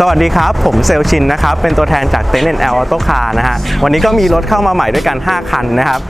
สวัสดีครับ ผมเซลชินนะครับ เป็นตัวแทนจากเต็นท์แอลออโต้คาร์นะฮะ วันนี้ก็มีรถเข้ามาใหม่ด้วยกัน 5 คันนะครับ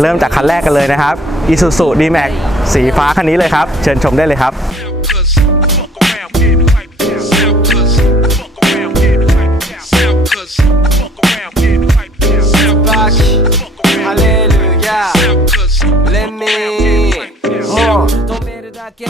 เริ่มจากคันแรกกันเลยนะครับ Isuzu D-Max สีฟ้าคันนี้เลยครับ เชิญชมได้เลยครับ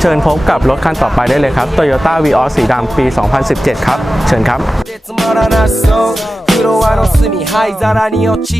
เชิญพบกับรถคันต่อไปได้เลยครับ Toyota Vios สีดำปี 2017 ครับ เชิญครับ でつまらなそうフロアの隅灰皿に落ち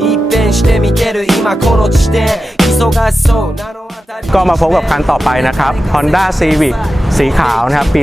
一変して見てる今この地点忙しそうなの当たり ก็มาพบกับคันต่อไปนะครับ Honda Civic สีขาวนะครับ ปี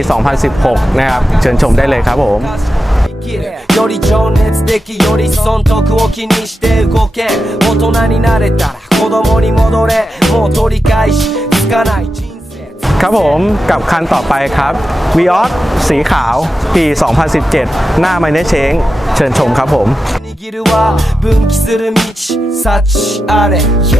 2016 นะครับ เชิญชมได้เลยครับผม より情熱的より損得を気にして動けん大人になれたら子供に戻れもう取り返しつかない人生 ครับผมกับคันต่อไปครับ v ีออสสีขาว ปี 2017 หน้าไมเนเชงเชิญชมครับผม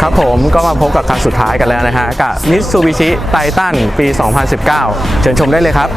ครับผมก็มาพบกับคันสุดท้ายกันแล้วนะฮะ กับ Mitsubishi Titan ปี 2019 เชิญชมได้เลยครับ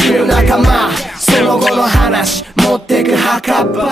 早かれ知る仲間その後の話持ってく墓場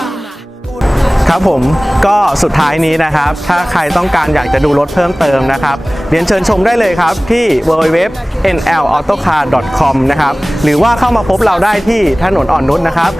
ครับผมก็สุดท้ายนี้นะครับ ถ้าใครต้องการอยากจะดูรถเพิ่มเติมนะครับ เรียนเชิญชมได้เลยครับที่ www.nlautocar.com นะครับ หรือว่าเข้ามาพบเราได้ที่ถนนอ่อนนุชนะครับ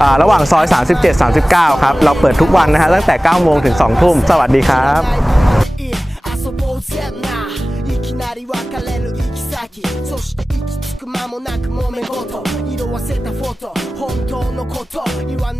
อ่าระหว่างซอย 37-39 ครับ เราเปิดทุกวันนะฮะตั้งแต่ 9 โมงถึง 2 ทุ่ม สวัสดีครับ 遊ぼうぜ ないきなり別れる行き先。そして行き着く間もなく揉め事。色あせたフォト。本当のこと。言わない。